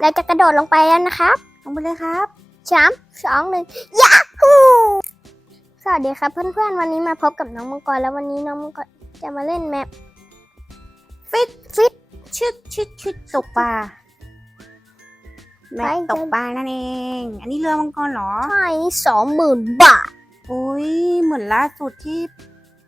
เราจะกระโดดลงไปแล้วนะครับ ลงไปเลยครับสามสองหนึ่งยาฮูสวัสดีครับเพื่อนๆ วันนี้มาพบกับน้องมังกรแล้ววันนี้น้องมังกรจะมาเล่นแมปฟิตฟิตชึดชึดชึดตกปลาแม่ไปตกปลานั่นเอง อันนี้เรือมังกรเหรอ ใช่สองหมื่นบาทอุ้ยเหมือนล่าสุดที่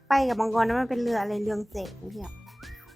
ไปกับมังกรนั้นมันเป็นเรืออะไรเรืองแสงเนี่ย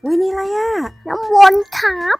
อุ้ยนี่อะไรอะน้ำวนครับ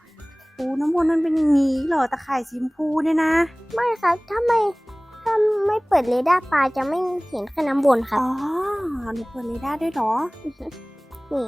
โอ้น้ำวนมันเป็นอย่างนี้เหรอตะข่ายสีชมพูเนี่ยนะ ไม่ครับ ถ้าไม่ถ้าไม่เปิดเรดาร์ปลาจะไม่เห็นแค่น้ำวนครับ อ๋อหนูเปิดเรดาร์ด้วยเหรอ นี่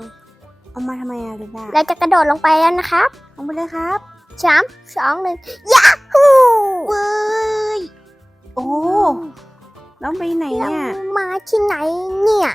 เอามาทำไมอะเรดาร์เราจะกระโดดลงไปแล้วนะครับลงไปเลยครับสามสองหนึ่งยาฮูเว้ยโอ้แล้วไปไหนเราเนี่ย มาที่ไหนเนี่ย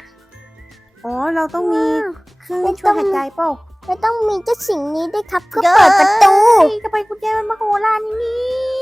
อ๋อ เราต้องมีว้าวเครื่องไม่ช่วยต้องหายใจเปล่า ไม่ต้องมีเจ้าสิ่งนี้ด้วยครับเพื่อเปิดประตูเย้ทำไมกุญแจมันมาโหรานอย่างนี้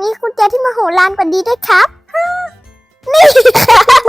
มีกุญแจที่มโหฬารกว่าดีด้วยครับ นี่ครับ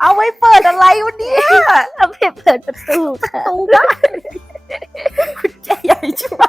เอาไว้เปิดอะไรวันนี้เอาไปเปิดประตูค่ะตูบ้านกุญแจใหญ่ใช่ไหม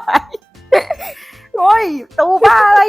โอ้ยตูบ้าอะไร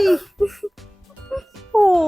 โอ้โห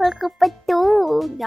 มันคือประตูย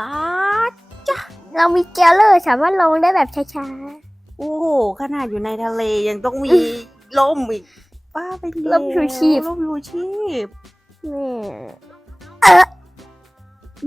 าดเรามีเกลเลอร์สามารถลงได้แบบช้าโอ้โหขนาดอยู่ในทะเลยังต้องมีล่มอีกป้าไปเยๆลมชูชีพ ล่มชูชีพนี่เออ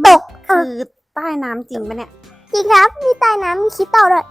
ตกเอคืออใต้น้ำจริงปะเนี่ย จริงครับ มีใต้น้ำมีคิดเต่าด้วย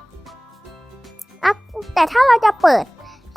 อะแต่ถ้าเราจะเปิด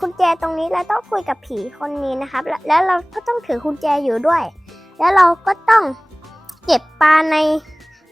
กุญแจตรงนี้เราต้องคุยกับผีคนนี้นะครับ แล้วแล้วเราก็ต้องถือกุญแจอยู่ด้วย แล้วเราก็ต้องเก็บปลาใน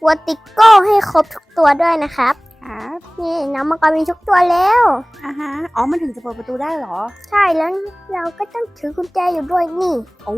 วอติโก้ให้ครบทุกตัวด้วยนะครับ ครับนี่น้องมังกรมีทุกตัวแล้ว อ่าฮะอ๋อมันถึงจะเปิดประตูได้เหรอ ใช่แล้วเราก็ต้องถือกุญแจอยู่ด้วยนี่โอ้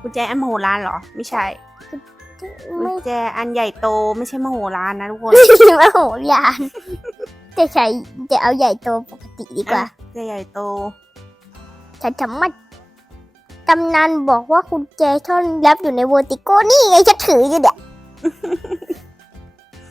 กุญแจอันมโหฬารเหรอ ไม่ใช่ไม่กุญแจอันใหญ่โตไม่ใช่มโหฬารนะทุกคนไม่โหยานจะใช้จะเอาใหญ่โตปกติดีกว่าอะกุญแจใหญ่โต ฉันสามารถตำนานบอกว่ากุญแจช่อนรับอยู่ในเวอร์ติโกนี่ไงจะถืออยู่เนี่ย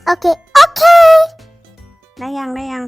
โอเค โอเค ได้ยังได้ยัง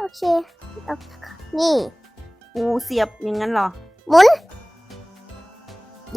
โอเคเอานี่โอ้เสียบอย่างนั้นเหรอ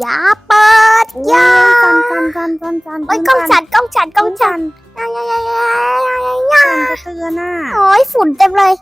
อย่าเปิดโอ้อย่าจันจันจันจันจันโอ้ยกล้องฉันกล้องฉันกล้องฉันนอย่าอย่าอย่าอย่าอย่าอย่าจันจะเตือนน่ะโอ้ยฝุ่นเต็มเลย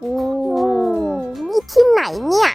โอ้โอ้นี่ที่ไหนเนี่ย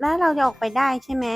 แล้วเราจะออกไปได้ใช่ไหม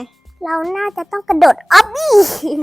เราน่าจะต้องกระโดดออบบี้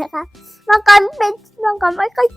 นะคะบางคนเป็นบางคนไม่ค่อย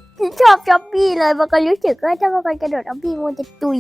ชอบจอบบี้เลยบางคนรู้สึกว่าถ้าบางคนกระโดดออบบี้มันจะตุย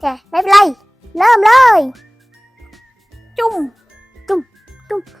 แต่ไม่เป็นไร เริ่มเลย จุ่ม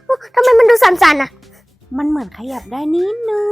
อุ๊ยทำไมมันดูสั่นๆอะ มันเหมือนขยับได้นิดนึง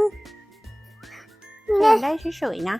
ขเนี่ยัยบได้เฉยๆนะ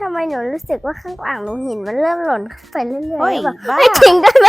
ทำไมหนูรู้สึกว่าข้างหลังหนูหินมันเริ่มหล่นไปเรื่อยๆเฮ้ยแล้วแบบบ้าไม่ทิ้งได้ไหม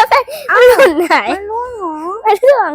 ไม่หล่นไหนมันร่วงเหรอไม่เรื่อง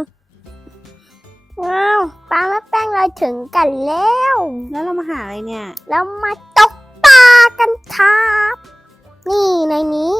ว้าวปลาแม่แป้งเราถึงกันแล้ว แล้วเรามาหาอะไรเนี่ยแล้วมาตกปลากันครับ นี่ในนี้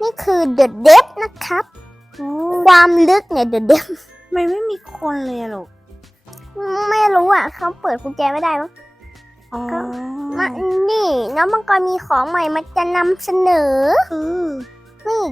นี่คือเดอะเดฟนะครับ โอ้ความลึกเนี่ยเดอะเดฟทำไมไม่มีคนเลยอะลูกไม่รู้อะเขาเปิดกุญแจไม่ได้มั้งอ๋อมานี่น้องมังกรมีของใหม่มาจะนำเสนอ คือ นี่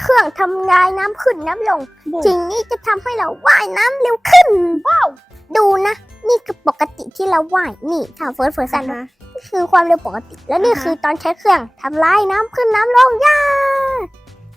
เครื่องทำลายน้ำขึ้นน้ำลงบุกสิ่งนี้จะทำให้เราว่ายน้ำเร็วขึ้น ว้าว ดูนะ นี่คือปกติที่เราว่ายนี่ถ้าเฟิร์สเฟิร์สซันอ่าฮะนี่คือความเร็วปกติ และนี่อ่าฮะคือตอนใช้เครื่องทำลายน้ำขึ้นน้ำลงย่า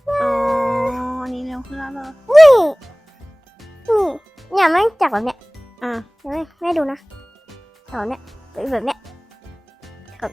อ๋ออันนี้เร็วขึ้นแล้วเหรอนี่นี่เนี่ยแม่งจากแบบเนี้ยอะเห็นไหมแม่ดูนะแถวเนี้ยไปแบบเนี้ยครับ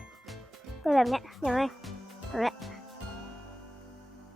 ไปแบบเนี้ยเห็นไหมแบบเนี้ย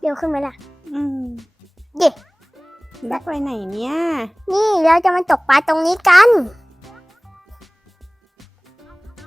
เร็วขึ้นไหมล่ะ อืมเย่แล้วไปไหนเนี่ย นี่เราจะมาตกปลาตรงนี้กัน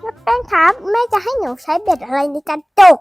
แล้วแป้งครับแม่จะให้หนูใช้เบ็ดอะไรในการตก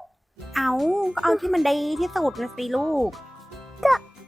เอาก็เอาที่มันดีที่สุดนะสิลูก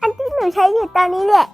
อันที่หนูใช้อยู่ตอนนี้แหละ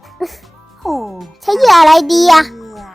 โอ้ใช้เหยื่ออะไรดีอะเบื่อ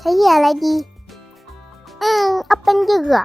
ใช้เหยื่ออะไรดี อืม เอาเป็นเหยื่อ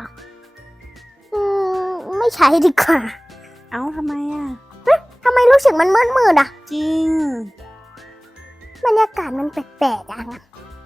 อืม ไม่ใช้ดีกว่า เอาทำไมอะ ทำไมรู้สึกมันมืดมืดๆอะจริง บรรยากาศมันแปลกๆอะ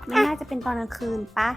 ไม่น่าจะเป็นตอนกลางคืนปะ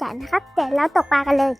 จัดนะครับแต่เราตกปลากันเลย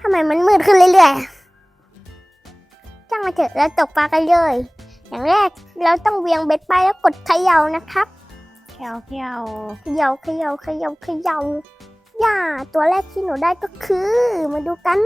ทำไมมันมืดขึ้นเรื่อยๆอะจช่างมาเถอะเราตกปลากันเลย อย่างแรกเราต้องเวียงเบ็ดไปแล้วกดเขย่านะครับ แควแควเขย่าเขย่าเขย่าเขย่าย่าตัวแรกที่หนูได้ก็คือ มาดูกัน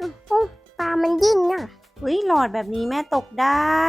อื้อหือ ปลามันยิ่งน่ะอุ้ยหลอดแบบนี้แม่ตกได้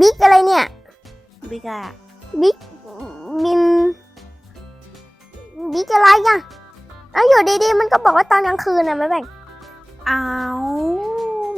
บิ๊กอะไรเนี่ยบิ๊กอะบิ๊กบินบิ๊กอะไรอะเอาอยู่ดีๆมันก็บอกว่าตอนกลางคืนนะไม่แบ่งเอา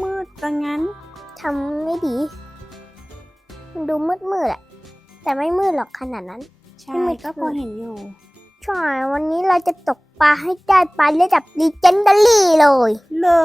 มืดจังงั้นทำไม่ดี มันดูมืดมืดๆอะแต่ไม่มืดหรอกขนาดนั้นใช่ไม่มืดก็พอเห็นอยู่ ใช่วันนี้เราจะตกปลาให้ได้ปลาระดับลีเจนดารี่เลยเลอ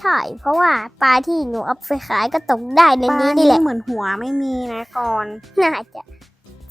ใช่ เพราะว่าปลาที่หนูเอาไปขายก็ตกได้ในปลานี้นี่นี่แหละเหมือนหัวไม่มีนะก่อน น่าจะ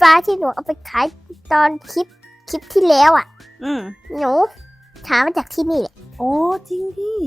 ปลาที่หนูเอาไปขายตอนคลิปคลิปที่แล้วอะ อืมหนูหามาจากที่นี่แหละโอ้จริงพี่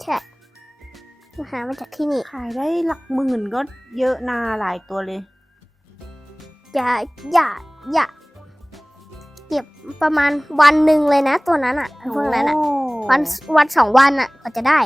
ใช่หนูหามาจากที่นี่ขายได้หลักหมื่นก็เยอะนาหลายตัวเลยอย่าอย่าอย่า เก็บประมาณวันหนึ่งเลยนะ ตัวนั้นอะพวกนั้นอะโวันวันสองวันอะก็จะได้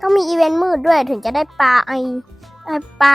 ต้องมีอีเวนต์มืดด้วยถึงจะได้ปลาไอไอปลา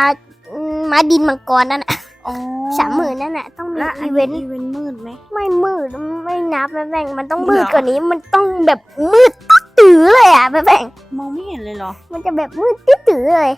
อืมม้าดินมังกรนั่นอะอ๋อสามหมื่นนั่นแหละต้องมีแล้วอัอีนเวนี้นต์อีเวนต์มืดไหมไม่มืดไม่นับแม่แบ่งมันต้องเหรอมืดกว่านี้มันต้องแบบมืดตื้อเลยอะแม่แบ่งมองไม่เห็นเลยเหรอ มันจะแบบมืดตื้อเลย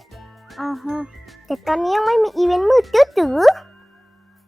อ่าฮะแต่ตอนนี้ยังไม่มีอีเวนต์มืดตื้อ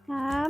ครับ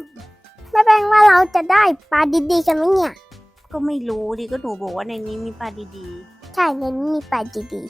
แม่แบ่งว่าเราจะได้ปลาดีๆกันไหมเนี่ย ก็ไม่รู้ดิก็หนูบอกว่าในนี้มีปลาดีใช่ในนี้มีปลาดี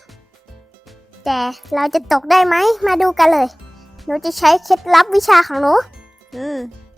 ๆ แต่เราจะตกได้ไหม มาดูกันเลย หนูจะใช้เคล็ดลับวิชาของหนูๆคือ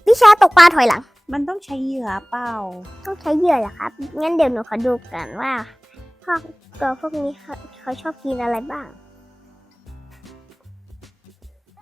วิชาตกปลาถอยหลัง มันต้องใช้เหยื่อเปล่า ต้องใช้เหยื่อเหรอครับ งั้นเดี๋ยวหนูขอดูกันว่าพวกตัวพวกนี้เขาเขาชอบกินอะไรบ้าง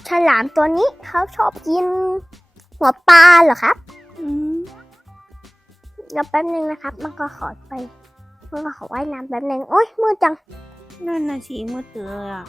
ฉลามตัวนี้เขาชอบกิน หัวปลาเหรอครับอืมเดี๋ยวแป๊บนึงนะครับ มันก็ขอไป มันก็ขอว่ายน้ำแป๊บนึงโอ๊ยมืดจัง นั่นน่ะสีมืดตื้อเลยอะ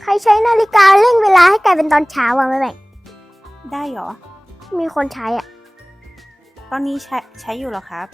ใครใช้นาฬิกาเร่งเวลาให้กลายเป็นตอนเช้าอะไม่แบ่งได้เหรอ มีคนใช้อะ ตอนนี้ใช้ใช้อยู่เหรอครับ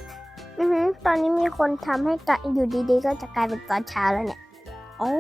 อือหือตอนนี้มีคนทำให้กะอยู่ดีๆ ก็จะกลายเป็นตอนเช้าแล้วเนี่ย โอ้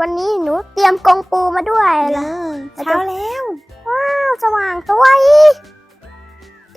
วันนี้หนูเตรียมกรงปูมาด้วยเลแล้วยเช้าแล้วอ้าวสว่างสวย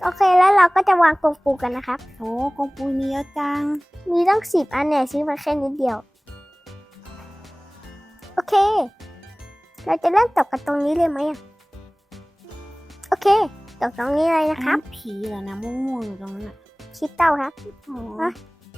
โอเคแล้วเราก็จะวางกรงปูกันนะครับ โอ้กงปุยมีเยอะจัง มีตั้งสิบอันเนี่ยซื้อมาแค่นิดเดียว โอเค เราจะเริ่มตกกันตรงนี้เลยไหมอะโอเค ตกตรงนี้เลยนะครับ อัผีเหรอนะม่วงๆอยู่ตรงนั้นอะคิดเต้าครับ อ๋ออะ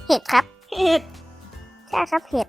เห็ดครับ เห็ด ใช่ครับเห็ด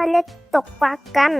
ไปเล่นตกปลากัน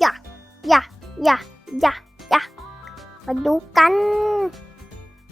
อย่าอย่าอย่าอย่าอย่ามาดูกัน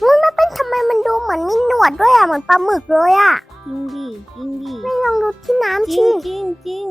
มันไม่เป็นทำไมมันดูเหมือนมีหนวดด้วยอะเหมือนปลาหมึกเลยอะจริงดิจริงดิลองดูที่น้ำจริชิงจริงจริง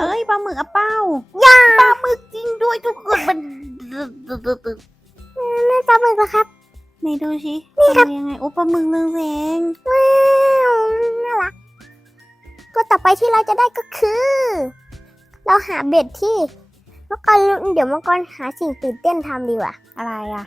เอ้ยปลาหมึกอะเป้าอย่าปลาหมึกจริงด้วยทุกคนมันนั่นปลาหมึกเหรอครับไหนดูสินี่ครับทำยังไงโอ้ปลาหมึกเรืองแสง ไปที่เราจะได้ก็คือ เราหาเบ็ดที่เมื่อก่อนเดี๋ยวเมื่อก่อนหาสิ่งตื่นเต้นทำดีกว่าอะไรอะ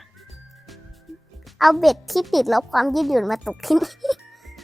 เอาเบ็ดที่ติดลบความยืดหยุ่นมาตกที่นี่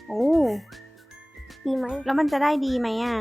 โอ้ดีไหมแล้วมันจะได้ดีไหมอะ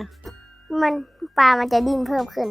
มันปลามันจะดิ้นเพิ่มขึ้น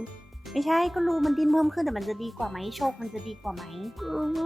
ไม่ใช่ก็รู้มันดิ้นเพิ่มขึ้นแต่มันจะดีกว่าไหมโชคมันจะดีกว่าไหม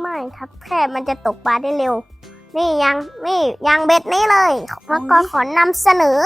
ไม่ครับแค่มันจะตกปลาได้เร็ว นี่ยังนี่ยังเบ็ดนี้เลยแล้วก็ขอนำเสนอ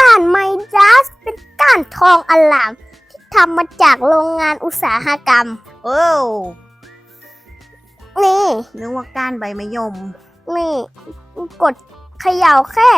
ก้านไมดัสเป็นก้านทองอลาม ที่ทำมาจากโรงงานอุตสาหกรรม โอ้นี่นึกว่าก้านใบมะยม นี่กดเขย่าแค่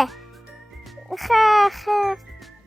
แค่แค่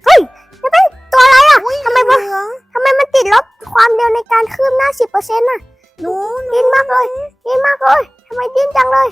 เฮ้ยนี่เป็นตัวอะไรอะทำไมมันเหลืองทำไมมันติดลบความเร็วในการคืบหน้า10%น่ะหนูดิ้นมากเลยดิ้นมากเลยทำไมดิ้นจังเลย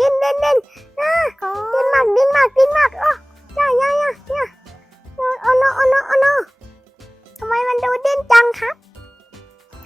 ดิ้นดิ้นดิ้นก็ดิ้นมากดิ้นมากดิ้นมากอ๋อย่าย่าย่าย่าโอ้โนโอ้โนโอ้โนทำไมมันดูดิ้นจังครับ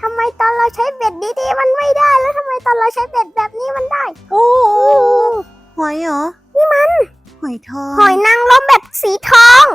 ทำไมตอนเราใช้เบ็ดดีๆมันไม่ได้แล้วทำไมตอนเราใช้เบ็ดแบบนี้มันได้ โอ้โอ้หอยเหรอ นี่มัน หอยทอง หอยนางรมแบบสีทอง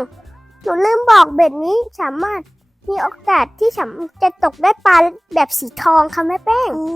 หนูลืมบอกเบ็ดนี้สามารถมีโอกาสที่ฉันจะตกได้ปลาแบบสีทองค่ะแม่แป้งโอ้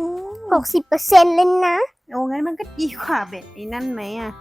หกสิบเปอร์เซ็นต์เลยนะ โอ้งั้นมันก็ดีกว่าเบ็ดไอ้นั่นไหมอะ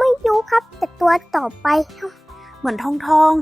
ไม่รู้ครับแต่ตัวต่อไป เหมือนทองทอง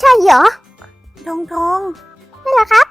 ใช่เหรอทองทองนั่นแหละครับ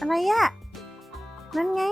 อะไรอะนั่นไง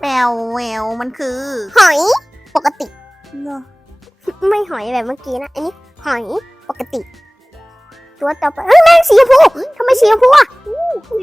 แววแววมันคือ หอยปกติเหรอไม่หอยแบบเมื่อกี้นะอันนี้หอยปกติ ตัวต่อไปเอ้ยแมงสีชมพูทำไมสีชมพูอะ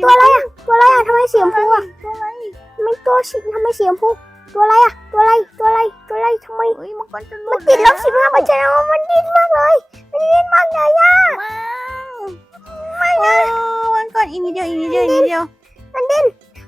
ตัวอะไรอะตัวอะไรอะทำไมสีชมพูอะตัวอะไรไม่ตัวสีทำไมสีชมพู ตัวอะไรอะตัวอะไรตัวอะไรตัวอะไรทำไมเฮ้ยมันก็จะหลุมันดติดลบสิบห้าเปอร์เซ็นต์มันดิ้นมากเลยมันดิ้นมากเลยอะว้าวไม่นะวันก่อนอีกนิดเดียวอีกนิดเดียวอีกนิดเดียวมันดิ้น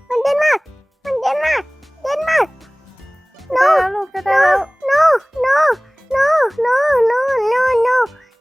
มันดิ้นมาก มันดิ้นมากดิ้นมากได้แล้วลูกจะได้แล้ว no no no no no no no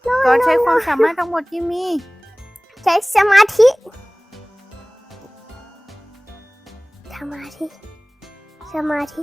no ก่อนใช้ความสามารถทั้งหมดที่มี ใช้สมาธิสมาธิ สมาธิ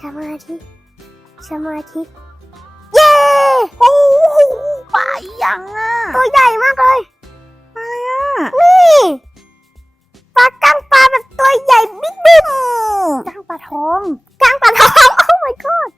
สมาธิ สมาธิ เย้โอ้โหปลาอีหยังอะตัวใหญ่มากเลยอะไรอะนี่ปลากังปลาแบบตัวใหญ่บิ๊กบิ๊กจ้างปลาทองกลางปลาทองโอ้ my god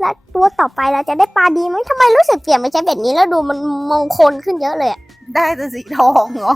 และตัวต่อไปเราจะได้ปลาดีไหมทำไมรู้สึกเปลี่ยนไปใช้แบบนี้แล้วดูมันมงคลขึ้นเยอะเลยอะได้แต่สีทองเหรอ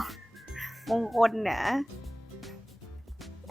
มงคลเนี่ย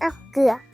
อ้าวเกลือเฮ้ย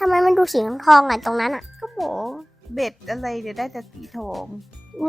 ทำไมมันดูสีทองๆอะตรงนั้นอะ ก็บอกเบ็ดอะไรเดี๋ยวได้แต่สีทอง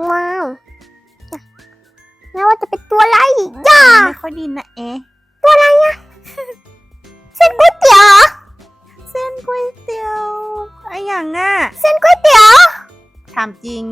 ว้าวอะแม้ว่าจะเป็นตัวอะไรย่าไม่ค่อยดีนะเอ๊ะเส้นก๋วยเตี๋ยวเหรอเส้นก๋วยเตี๋ยวไอ้อย่างอะ เส้นก๋วยเตี๋ยว ถามจริง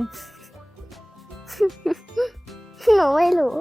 หนูไม่รู้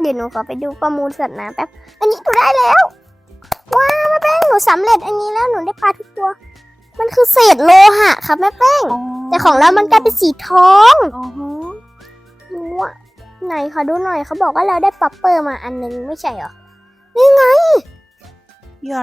เดี๋ยวหนูขอไปดูประมูลสัตว์น้ำแป๊บ อันนี้หนูได้แล้วว้ สำเร็จอันนี้แล้วหนูได้ปลาทุกตัว มันคือเศษโลหะครับแม่แป้ง แต่ของเรามันกลายเป็นสีทองอ๋อฮะว้าไหนขอดูหน่อยเขาบอกว่าเราได้ป๊อปเปอร์มาอันนึงไม่ใช่เหรอเยอะ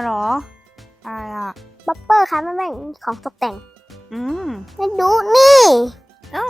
เหรออะไรอะป๊อปเปอร์ครับแม่แป้งของตกแต่ง อืมให้ดูนี่อ๋อ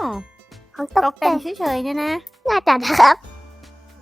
ของตตกกแต่แต่งงเฉยๆเนี่ยนะน่าจะนะครับ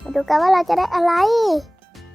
มาดูกันว่าเราจะได้อะไร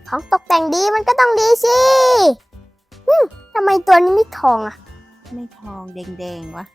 ของตกแต่งดีมันก็ต้องดีสิอืม ทำไมตัวนี้ไม่ทองอะ ไม่ทองแดงๆวะ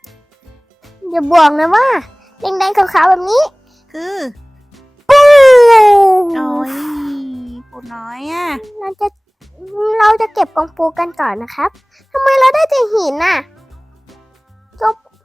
อย่าบอกนะว่า แดงๆขาวๆแบบนี้ คือปูโอ้ยปูน้อยอะ เราจะเราจะเก็บกองปูกันก่อนนะครับทำไมเราได้แต่หินน่ะ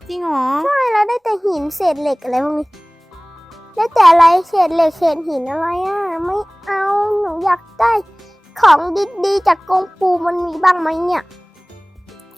จริงเหรอทำไมเราได้แต่หินเศษเหล็กอะไรพวกนี้ได้แต่อะไรเศษเหล็กเศษหินอะไรอะ ไม่เอาหนูอยากได้ ของดีๆจากกองปูมันมีบ้างไหมเนี่ย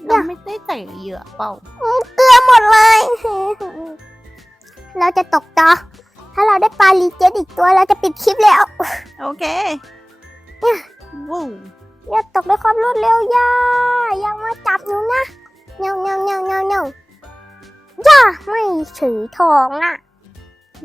เราไม่ได้ใส่เหยื่อเปล่าเกลือหมดเลย เราจะตกต่อ ถ้าเราได้ปลาลีเจตอีกตัวเราจะปิดคลิปแล้ว โอเคเนี่ยวู้อย่าตกด้วยความรวดเร็วย่าอย่ามาจับหนูนะเงาเงาเงาเงาเงาย่าไม่ถือทองอะ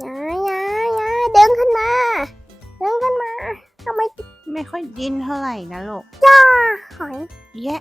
ย่าย่าย่าเดินขึ้นมา เดินขึ้นมา ทำไมไม่ค่อยดิ้นเท่าไหร่นะลูกหอย แยะ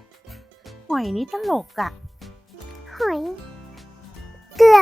หอยนี่ตลกอะหอย เกลือ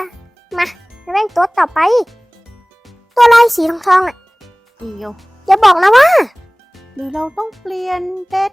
มาแม่งตัวต่อไป ตัวลายสีทองทองๆอะเดียวอย่าบอกนะว่า หรือเราต้องเปลี่ยนเป็ด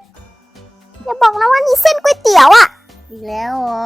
อย่าบอกนะว่านี่เส้นก๋วยเตี๋ยวอะอีกแล้วเหรอ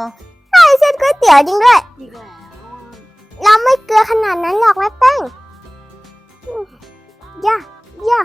เส้นก๋วยเตี๋ยวจริงด้วย อีกแล้วเราไม่เกลือขนาดนั้นหรอกแม่แป้งอืมย่าย่า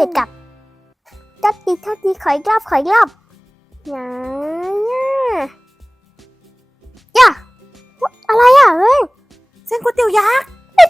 เอาขอดึงเบ็ดกลับทัดทีทัดทีขออีกรอบขออีกรอบย่าย่าย่าอุ๊ยอะไรอะเฮ้ยเส้นก๋วยเตี๋ยวยักษ์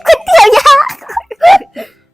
ก๋วยเตี๋ยวยักษ์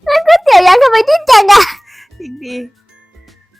นั่นก๋วยเตี๋ยวยักษ์ทำไมดิ้นจังอะอีกดี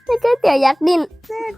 นั่นก๋วยเตี๋ยวยักษ์ดิ้นเส้น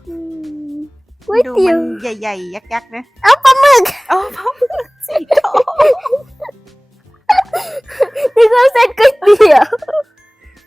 ก๋วยดูเตี๋ยมัวนใหญ่ๆยักษ์ๆนะเอาปลาหมึกอ๋อเพราะมันสีทองนี่ก็เส้นก๋วยเตี๋ยว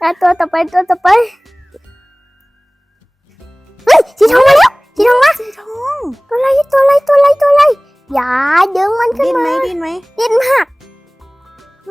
อะตัวต่อไปตัวต่อไปเฮ้ยสีทองมาแล้วสีทองมาสีทองตัวอะไรตัวอะไรตัวอะไรตัวอะไรอย่าดึงมันขึ้นดิ้นไหมมาดิ้นไหมดิ้นมาก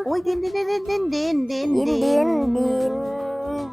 โอ้ยดิ้นดิ้นดิ้นดิ้นดิ้นดิ้นดิ้นดิ้นดิ้น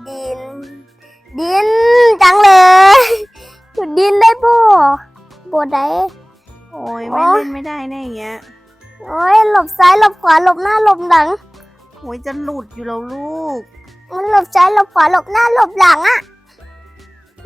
ดิ้นดิ้นจังเลยหยุดดิ้นได้บ่บ่ได้โอ้ยไม่เล่นไม่ได้แน่อย่างเงี้ยโอ้ยหลบซ้ายหลบขวาหลบหน้าหลบหลังโอ้ยจะหลุดอยู่แล้วลูก มันหลบซ้ายหลบขวาหลบหน้าหลบหลังอะ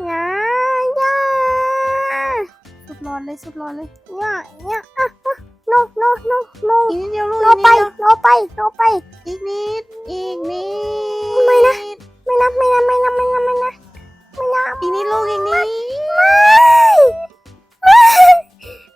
นะย่าสุดร้อนเลยสุดร้อนเลยย่าย่าอะอะโนโนโนโนอีกนิดเดียวลูกโนอีกนิดไปเดียวโนไปโนไปอีกนิดอีกนิดไม่นะไม่นะไม่นะไม่นะไม่นะไม่นะไม่นะอีกนิดลูกอีกนิดไม่ไม่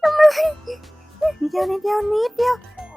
ทำไมนิดเดียวนิดเดียวนิดเดียว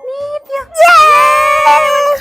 นิดเดียวเย้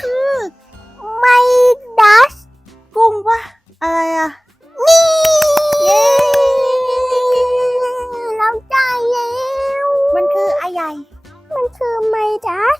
คือ ไม่ดัชกุ้งปะอะไรอะ นี่เย้เราได้แล้ว มันคืออะไร มันคือไม่ดัช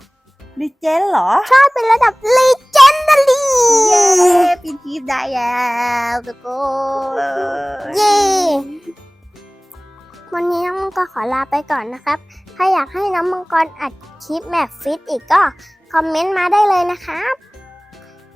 ดิเจนเหรอ ใช่เป็นระดับ legendary เย้ปีนทีมได้แล้วทุกคนเย้วันนี้น้องมังกรขอลาไปก่อนนะครับ ถ้าอยากให้น้องมังกรอัดคลิปแบบฟิตอีกก็ คอมเมนต์มาได้เลยนะครับ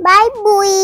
บายบุย